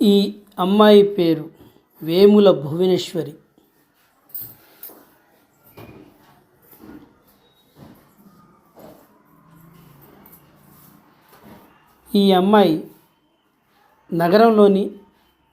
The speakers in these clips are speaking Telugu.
ఈ అమ్మాయి పేరు వేముల భువనేశ్వరి. ఈ అమ్మాయి నగరంలోని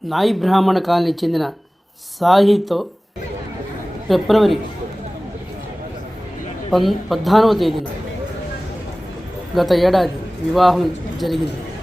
నాయి బ్రాహ్మణ కాలనీ చెందిన సాహితో ఫిబ్రవరి పన్ పద్నాలుగవ తేదీన గత ఏడాది వివాహం జరిగింది.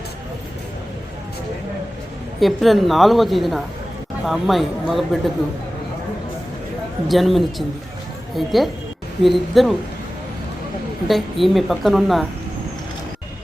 ఏప్రిల్ నాలుగో తేదీన ఆ అమ్మాయి మగబిడ్డకు జన్మనిచ్చింది. అయితే వీరిద్దరూ అంటే ఈమె పక్కనున్న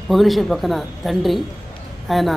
భువనేశ్వర్ పక్కన తండ్రి ఆయన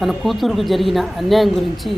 తన కూతురుకు జరిగిన అన్యాయం గురించి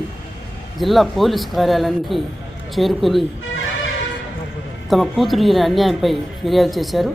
జిల్లా పోలీస్ కార్యాలయానికి చేరుకొని తమ కూతురు జరిగిన అన్యాయంపై ఫిర్యాదు చేశారు.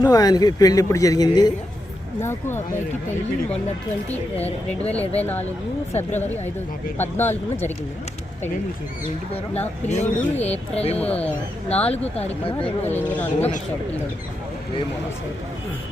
ఆయనకి పెళ్ళి ఇప్పుడు జరిగింది? నాకు అబ్బాయికి పెళ్ళి మొన్న ట్వంటీ రెండు వేల ఇరవై నాలుగు ఫిబ్రవరి ఐదు పద్నాలుగున జరిగింది పెళ్ళి. నా పిల్లోడు ఏప్రిల్ నాలుగో తారీఖున రెండు వేల ఇరవై నాలుగున వచ్చాడు పిల్లోడు.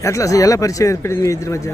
ఎట్లా అసలు ఎలా పరిచయం ఏర్పడింది మీ ఇద్దరి మధ్య?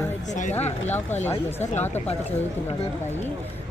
లా కాలేజ్లో సార్ నాతో పాటు చదువుతున్నాడు అబ్బాయి.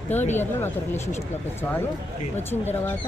థర్డ్ ఇయర్లో నాతో రిలేషన్షిప్లోకి వచ్చాడు. వచ్చిన తర్వాత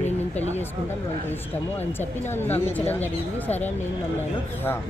నేను నేను పెళ్ళి చేసుకుంటాను నాకు ఇష్టము అని చెప్పి నన్ను నమ్మించడం జరిగింది. సరే అని నేను నమ్మాను.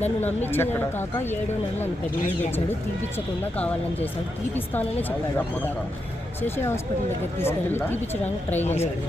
నన్ను నమ్మించిన కాక ఏడో నెల నన్ను ప్రెగ్నెన్సీ తెచ్చాడు తీపిచ్చకుండా కావాలని చేశాడు. తీపిస్తానని చెప్పాడు అప్పుడు శేష హాస్పిటల్ దగ్గర తీసుకెళ్ళి తీపించడానికి ట్రై చేశాడు.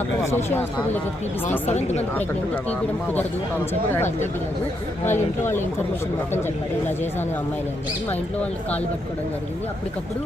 అక్కడ శేష హాస్పిటల్ దగ్గర తీపిస్తే సెవెంత్ మంత్ ప్రెగ్నెంట్ తీయడం కుదరదు అని చెప్పి వాళ్ళు తీయలేదు వాళ్ళ ఇంట్లో వాళ్ళ ఇన్ఫర్మేషన్ మొత్తం చెప్పారు. ఇలా చేశాను అమ్మాయిని అని చెప్పి మా ఇంట్లో వాళ్ళు కాళ్ళు పట్టుకోవడం జరిగింది. అప్పటికప్పుడు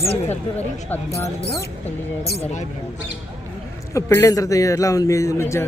ఫిబ్రవరి పద్నాలుగున పెళ్ళి చేయడం జరిగింది. పెళ్ళైన తర్వాత ఎలా ఉంది మీ మధ్య?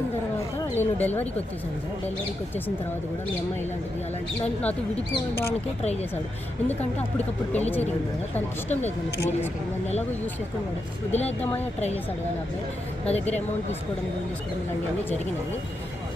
నేను డెలివరీకి వచ్చేసాను సార్. డెలివరీకి వచ్చేసిన తర్వాత కూడా మీ అమ్మాయి ఇలాంటిది అలాంటి నన్ను నాతో విడిపోవడానికే ట్రై చేశాడు. ఎందుకంటే అప్పటికప్పుడు పెళ్ళి జరిగింది కదా తనకి ఇష్టం లేదు నన్ను పెళ్ళి చేసుకోవడం. నన్ను ఎలాగో యూస్ చేసుకున్నాడు వదిలేద్దామని ట్రై చేశాడు కానీ అబ్బాయి నా దగ్గర అమౌంట్ తీసుకోవడం లోన్ తీసుకోవడం ఇలాంటివన్నీ జరిగినాయి.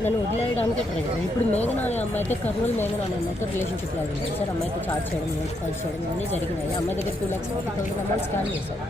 నన్ను వదిలేయడానికి ట్రై చేశాను. ఇప్పుడు మేఘన అనే అమ్మాయి అయితే కర్నూలు మేఘన అనే అమ్మాయితో రిలేషన్షిప్ లాగా ఉంది. సార్ అమ్మాయితో చార్జ్ చేయడం కాల్ చేయడం ఇవన్నీ జరిగినాయి. అమ్మాయి దగ్గర two lakhs fifty thousand amount scan చేశారు.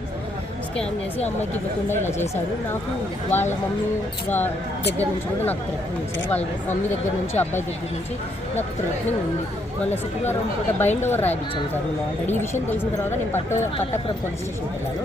స్కాన్ చేసి అమ్మాయికి ఇవ్వకుండా ఇలా చేశాడు నాకు వాళ్ళ మమ్మీ వా- దగ్గర నుంచి కూడా నాకు థ్రెట్నింగ్ సార్. వాళ్ళ మమ్మీ దగ్గర నుంచి అబ్బాయి దగ్గర నుంచి నాకు థ్రెట్నింగ్ ఉంది. మొన్న శుక్రవారం పూట బైండ్ ఓవర్ రాయించాను సార్ నేను ఆల్రెడీ. ఈ విషయం తెలిసిన తర్వాత నేను పట్ట పట్టపురం పోలీస్ స్టేషన్కి వెళ్ళాను.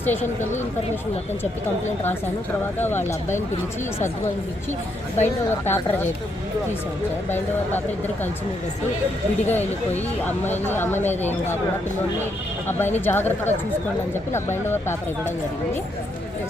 స్టేషన్కి వెళ్ళి ఇన్ఫర్మేషన్ మొత్తం చెప్పి కంప్లైంట్ రాశాను. తర్వాత వాళ్ళ అబ్బాయిని పిలిచి సద్వాయిని ఇచ్చి బైండ్ ఓవర్ పేపర్ తీసాను సార్. బైండ్ ఓవర్ పేపర్ ఇద్దరు కలిసి పెట్టి విడిగా వెళ్ళిపోయి అమ్మాయిని అమ్మాయి మీద ఏం కాకుండా పిల్లల్ని అబ్బాయిని జాగ్రత్తగా చూసుకోండి అని చెప్పి నాకు బైండ్ ఓవర్ పేపర్ ఇవ్వడం జరిగింది.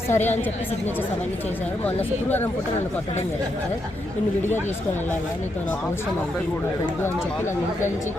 సరే అని చెప్పి సిగ్నేచర్స్ అవన్నీ చేశారు. మొన్న శుక్రవారం పూట నన్ను కొట్టడం జరిగింది సార్. నిన్ను విడిగా తీసుకొని వెళ్ళాలి నీతో నాకు అవసరం అవుతుంది అని చెప్పి నన్ను ఇంట్లో నుంచి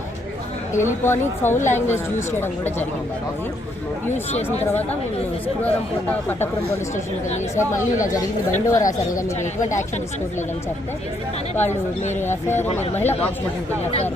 వెళ్ళిపోని ఫౌల్ లాంగ్వేజ్ యూజ్ చేయడం కూడా జరిగింది. అది యూజ్ చేసిన తర్వాత మేము శుక్రవారం పూట పట్టపురం పోలీస్ స్టేషన్కి వెళ్ళి సార్ మళ్ళీ ఇలా జరిగింది బైండ్ ఓవర్ రాశారు కదా మీరు ఎటువంటి యాక్షన్ తీసుకోవట్లేదని చెప్తే వాళ్ళు మీరు ఎఫ్ఐఆర్ మీరు మహిళా పోలీస్ స్టేషన్కి వెళ్ళి ఎఫ్ఐఆర్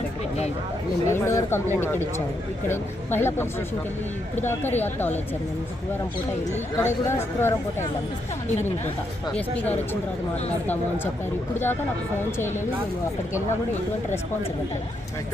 నేను బైండ్ ఓవర్ కంప్లైంట్ ఇక్కడ ఇచ్చాను ఇక్కడ మహిళా పోలీస్ స్టేషన్కి వెళ్ళి ఇప్పుడు దాకా రియాక్ట్ అవ్వలేదు సార్. నేను శుక్రవారం పూట వెళ్ళి ఇక్కడ కూడా శుక్రవారం పూట వెళ్ళాము ఈవినింగ్ పూట. ఎస్పీ గారు వచ్చిన తర్వాత మాట్లాడతాము అని చెప్పారు. ఇప్పుడు దాకా నాకు ఫోన్ చేయలేదు. నేను అక్కడికి వెళ్ళినా కూడా ఎటువంటి రెస్పాన్స్ ఇవ్వట్లేదు.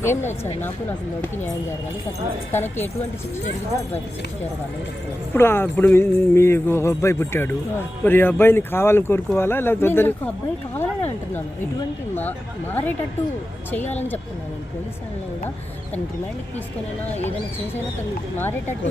ఏం లేదు సార్ నాకు నా పిల్లడికి న్యాయం జరగాలి. తన- తనకి ఎటువంటి శిక్ష జరిగిందో అటువంటి శిక్ష జరగాలి. ఇప్పుడు ఇప్పుడు మీ- మీకు ఒక అబ్బాయి పుట్టాడు. మరి అబ్బాయిని కావాలని కోరుకోవాలా లేకపోతే నాకు అబ్బాయి కావాలని అంటున్నాను. ఎటువంటి మా మారేటట్టు చేయాలని చెప్తున్నాను నేను. పోలీస్ వాళ్ళలో కూడా తన రిమాండ్కి తీసుకునైనా ఏదైనా చేసైనా తను మారేటట్టు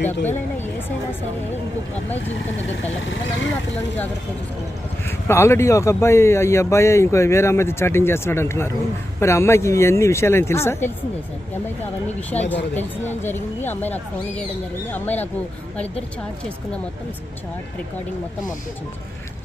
దెబ్బలైనా ఏసైనా సరే ఇంకొక అబ్బాయి జీవితం దగ్గరికి వెళ్ళకుండా నన్ను నా పిల్లల్ని జాగ్రత్తగా చూసుకున్నాను ఇప్పుడు ఆల్రెడీ ఒక అబ్బాయి ఈ అబ్బాయి ఇంకో వేరే అమ్మాయితో చాటింగ్ చేస్తున్నాడు అంటున్నారు. మరి అమ్మాయికి ఇవన్నీ విషయాలని తెలుసా? తెలిసిందే సార్. ఈ అమ్మాయికి అవన్నీ విషయాలు తెలిసిందే జరిగింది. అమ్మాయి నాకు ఫోన్ చేయడం జరిగింది అమ్మాయి నాకు వాళ్ళిద్దరు చాట్ చేసుకున్న మొత్తం చాట్ రికార్డింగ్ మొత్తం పంపించింది.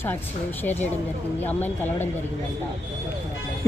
చాట్స్ షేర్ చేయడం జరిగింది అమ్మాయిని కలవడం జరిగిందంట.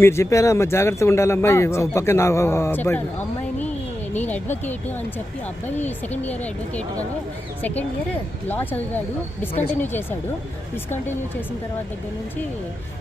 మీరు చెప్పారా? మరి జాగ్రత్తగా ఉండాలమ్మా ఈ ఒక పక్క నా అబ్బాయి. అమ్మాయిని నేను అడ్వకేట్ అని చెప్పి అబ్బాయి సెకండ్ ఇయర్ అడ్వకేట్గానే సెకండ్ ఇయర్ లా చదివాడు డిస్కంటిన్యూ చేశాడు. డిస్కంటిన్యూ చేసిన తర్వాత దగ్గర నుంచి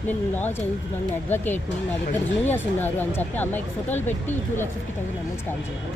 నేను లా చదువుతున్నాను అడ్వకేట్ నా దగ్గర జూనియర్స్ ఉన్నారు అని చెప్పి అమ్మాయికి ఫోటోలు పెట్టి two lakhs fifty thousand amount scan చేయాలి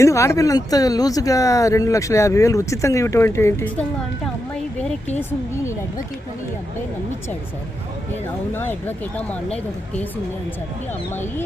ఎందుకు ఆడపిల్లలు అంత లూజుగా రెండు లక్షల యాభై వేలు ఉచితంగా ఇవ్వటం ఏంటి? ఖచ్చితంగా అంటే అమ్మాయి వేరే కేసు ఉంది నేను అడ్వకేట్ అని ఈ అబ్బాయి నమ్మించాడు సార్. నేను అవునా అడ్వకేటా మా అన్నయ్యది ఒక కేసు ఉంది అని చెప్పి అమ్మాయి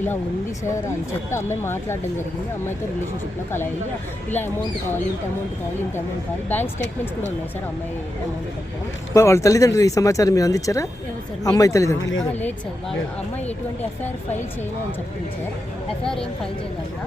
ఇలా ఉంది సార్ అని చెప్పి అమ్మాయి మాట్లాడడం జరిగింది. అమ్మాయితో రిలేషన్షిప్లో వెళ్ళి ఇలా అమౌంట్ కావాలి ఇంత అమౌంట్ కావాలి ఇంత అమౌంట్ కావాలి. బ్యాంక్ స్టేట్మెంట్స్ కూడా ఉన్నాయి సార్ అమ్మాయి అమౌంట్ కట్టడం వాళ్ళ తల్లిదండ్రులు ఈ సమాచారం మీరు అందించారా? అమ్మాయి తల్లిదండ్రులు. లేదు సార్. వాళ్ళ అమ్మాయి ఎటువంటి ఎఫ్ఐఆర్ ఫైల్ చేయను అని చెప్పింది సార్. ఎఫ్ఐఆర్ ఏం ఫైల్ చేయాలంట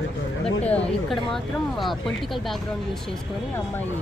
బట్ ఇక్కడ మాత్రం పొలిటికల్ బ్యాక్గ్రౌండ్ యూస్ చేసుకొని అమ్మాయి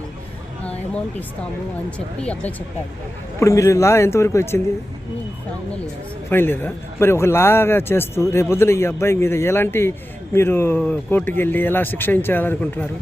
అమౌంట్ ఇస్తాము అని చెప్పి అబ్బాయి చెప్పాడు. ఇప్పుడు మీరు లా ఎంతవరకు వచ్చింది? ఫైన్ లేదా మరి ఒక లాగా చేస్తూ రేపొద్దున ఈ అబ్బాయి మీద ఎలాంటి మీరు కోర్టుకి వెళ్ళి ఎలా శిక్షించాలనుకుంటున్నారు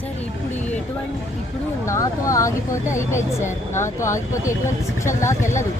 సార్ ఇప్పుడు ఎటువంటి ఇప్పుడు నాతో ఆగిపోతే అయిపోయింది సార్ నాతో ఆగిపోతే ఎటువంటి శిక్షల దాకా వెళ్ళదు.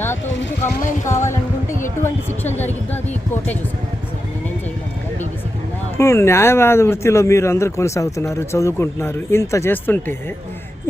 నాతో ఇంకొక అమ్మాయిని కావాలనుకుంటే ఎటువంటి శిక్షలు జరిగిద్దో అది కోర్టే చూసుకుంటారు సార్ నేనేం చేయలేను కదా డీబీసీ కింద ఇప్పుడు న్యాయవాద వృత్తిలో మీరు అందరూ కొనసాగుతున్నారు చదువుకుంటున్నారు. ఇంత చేస్తుంటే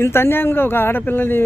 ఇంత అన్యాయంగా ఒక ఆడపిల్లని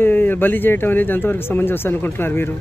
బలి చేయటం అనేది ఎంతవరకు సమంజసం అనుకుంటున్నారు మీరు?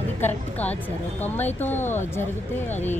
అది కరెక్ట్ కాదు సార్. ఒక అమ్మాయితో జరిగితే అది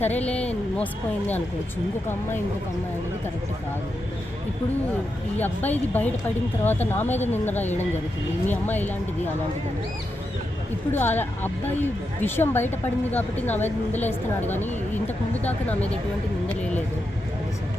సరేలే మోసపోయింది అనుకోవచ్చు. ఇంకొక అమ్మాయి ఇంకొక అమ్మాయి అనేది కరెక్ట్ కాదు. ఇప్పుడు ఈ అబ్బాయిది బయటపడిన తర్వాత నా మీద నిందన వేయడం జరుగుతుంది. మీ అమ్మాయి ఇలాంటిది అలాంటిది ఇప్పుడు ఆ అబ్బాయి విషయం బయటపడింది కాబట్టి నా మీద నిందలేస్తున్నాడు కానీ ఇంతకు ముందు దాకా నా మీద ఎటువంటి నిందలేయలేదు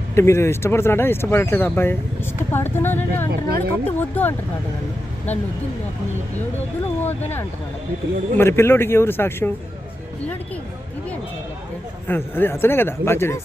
అంటే మీరు ఇష్టపడుతున్నాడా? ఇష్టపడట్లేదు అబ్బాయి? ఇష్టపడుతున్నానని అంటున్నాడు కాబట్టి వద్దు అంటున్నాడు నన్ను. నన్ను వద్దు నాకు నీ పిల్లోడు వద్దు నువ్వు వద్దని అంటున్నాడు. మరి పిల్లోడికి ఎవరు సాక్ష్యం? పిల్లోడికి ఆ, అదే అతనే కదా బాధ్యుడు.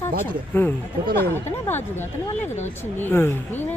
అతనే బాధ్యుడు అతని వల్లే కదా వచ్చింది. నేనే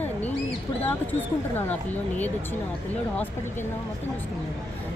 దాకా చూసుకుంటున్నాను. ఆ పిల్లోడిని ఏది వచ్చినా ఆ పిల్లోడు హాస్పిటల్కి వెళ్ళినా మొత్తం చూసుకున్నాడు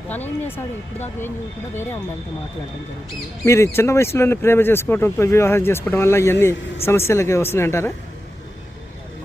కానీ ఏం చేశాడు? ఇప్పుడు దాకా ఏం చూడకుండా వేరే అమ్మాయిలతో మాట్లాడటం జరుగుతుంది. మీరు చిన్న వయసులోనే ప్రేమ చేసుకోవటం వివాహం చేసుకోవడం వల్ల ఇవన్నీ సమస్యలకి వస్తున్నాయంటారా?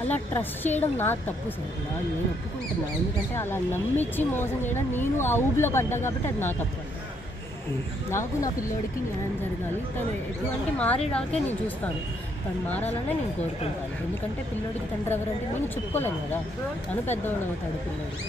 అలా ట్రస్ట్ చేయడం నాకు తప్పు సార్. నేను ఒప్పుకుంటున్నా. ఎందుకంటే అలా నమ్మించి మోసం చేయడం నేను ఆ ఊబిలో పడ్డా కాబట్టి అది నా తప్పు. నాకు నా పిల్లోడికి న్యాయం జరగాలి. తను ఎటువంటి మారేడాకే నేను చూస్తాను. తను మారాలనే నేను కోరుకుంటాను. ఎందుకంటే పిల్లోడికి తండ్రి ఎవరంటే నేను చెప్పుకోలేను కదా. తను పెద్దవాడు అవుతాడు పిల్లోడికి